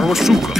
Marosuka.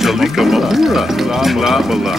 Chalika Mamura. Labala.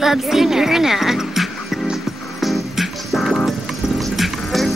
Bubsy Gurna.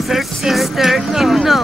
Third sister, no.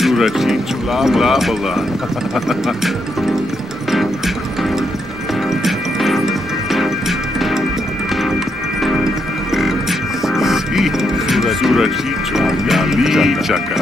Surachichu. Labala. Surachichu. Yali Chaka.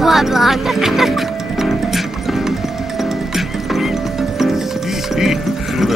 Wablong.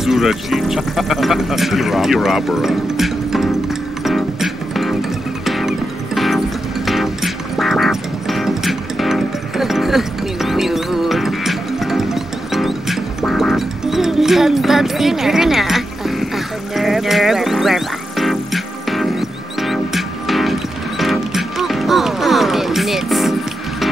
Surachichu.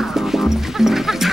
Ha ha ha!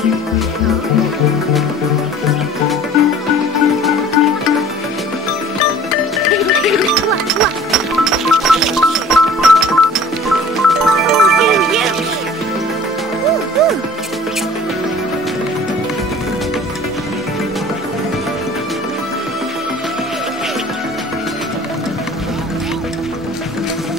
Thank you.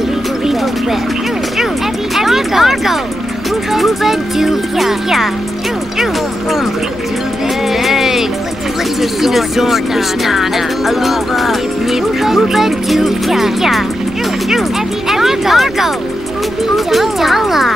Reba Web! Evie Gargo! Uba Dubia! Ida Zorn Krishnana. Aluba. Uba Duka. Evie Gargo. Ubi Dala.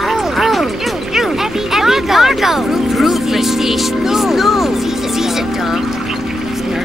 Evie Gargo. Roof Prestige. Snow. Season Tom.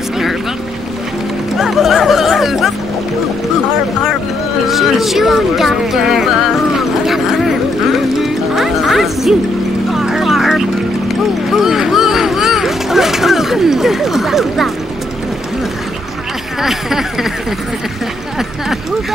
Snurba. Shoe Doctor.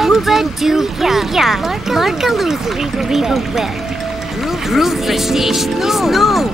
Uba Duka. Larka Luzi. Reba Web. Roof Prestige. Snow.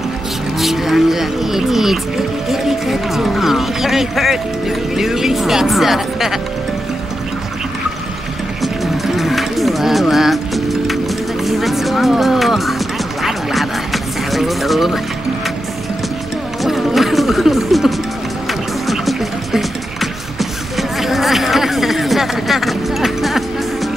Eat. Hurt, hurt. Newbie pizza.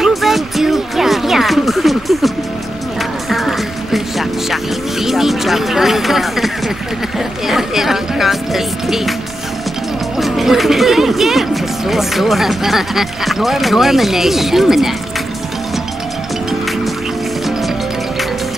Uba Duka. Shak, shak. Bibi chocolate. It, across the street. Normanate Shumanet.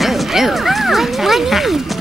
Oh, oh. Wani.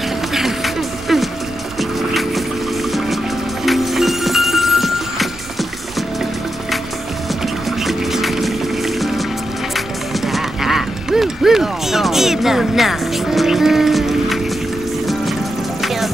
Woo. Ibuna.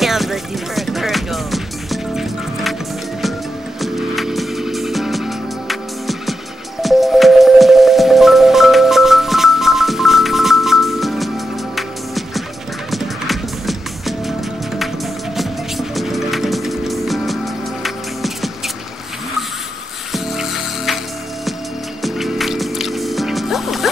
Chamba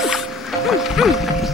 Hum, hum.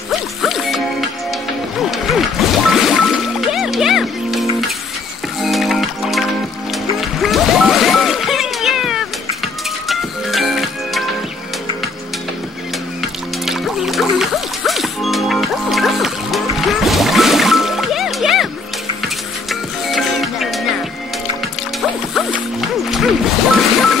Luna.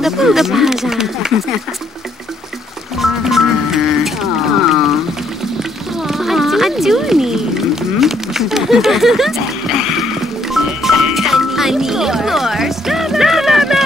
the, the plaza. Oh, Aduni. I need yours. No, no, no, no.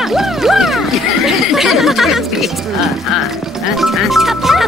Capella.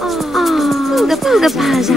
Oh. Oh. The, the plaza.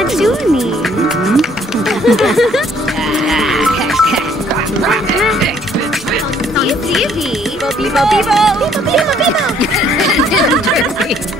Aduni. Stevie. Bibo, bibo, bibo. Bibo, bibo, bibo.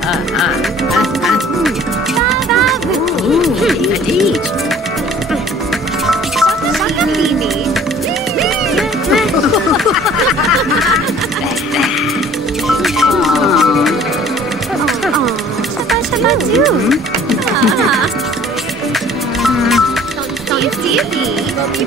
Shaka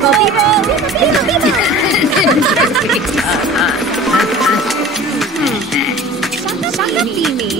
Bibo, bibo. Bibo, bibo. Shaka Fimi.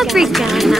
Africana.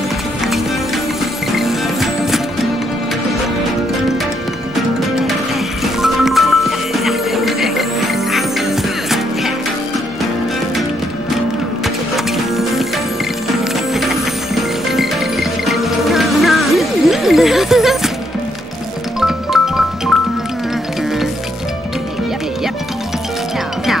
想想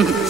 Mm-hmm.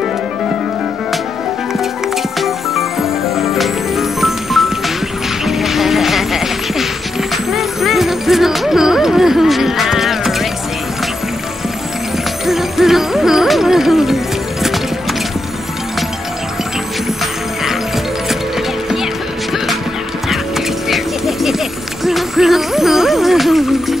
Uhum.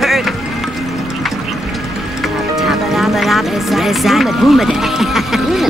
Hurt.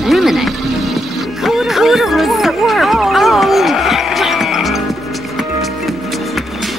Ruminate.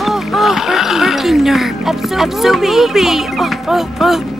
Oh. Oh, working nerve. Absolutely. Oh, oh, oh. oh.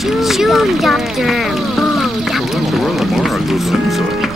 Shoe doctor. Oh, doctor. Gorilla Mara goes inside.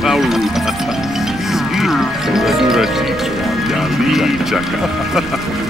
Tauru. Sura Chichu. Yali Chaka.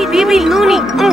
Bibi Bibi Looney. Oh,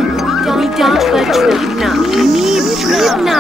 we don't but Tripna. Me Tripna.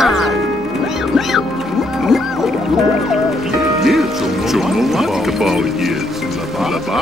Yes, Chumawakabal yes. Laba.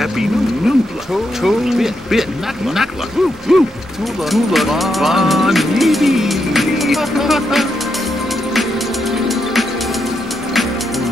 Happy Noodla. Toe bit. Nakla. Woo. Tula. Tula. Von Needy.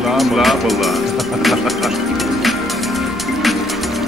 La la la.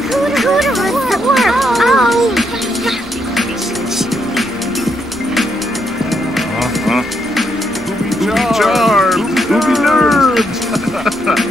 Cooter Resort. Oh. Uh-huh. Booby charms. Booby nerds.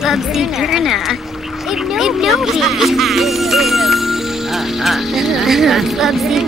Bubsy Perna. Ibnobi.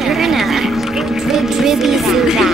Perna. Ribby Suda.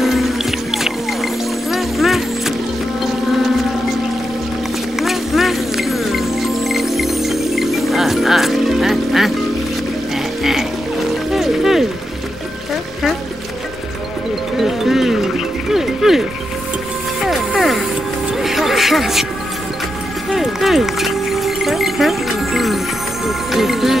Good.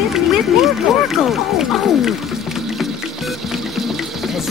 Borgle. Whip, whip me, Borgle.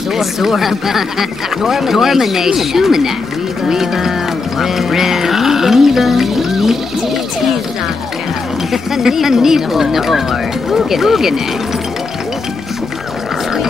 Oh, Azor. Norman. Norman Shumanak. Weeva. Waparem. Neva. Tizaka. Nibelnor. Hugane.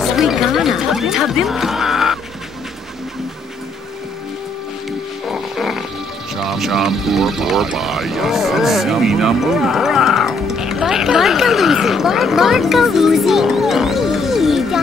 Squigana. Tabim. Sham Sham Bor Bor Ba Yasimi Namu. Markaluzi. Markaluzi.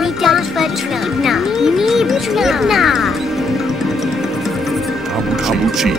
Vidashva Tribna. Nib Tribna. Kabuchi.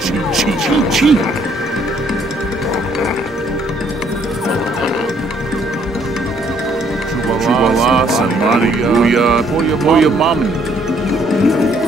Chi Chi Chi Chi. Chubala Samari Buya Buya Mamu.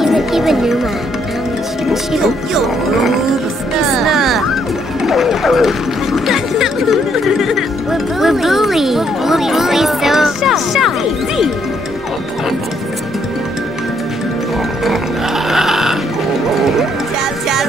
Even even Numa. Um, Shiva. Yo. We're bully. We're bully so... Shy. Shy. Chad,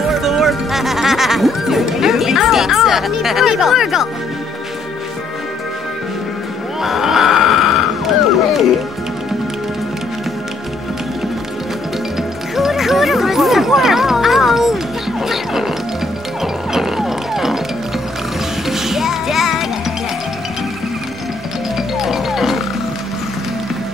Oh, oh,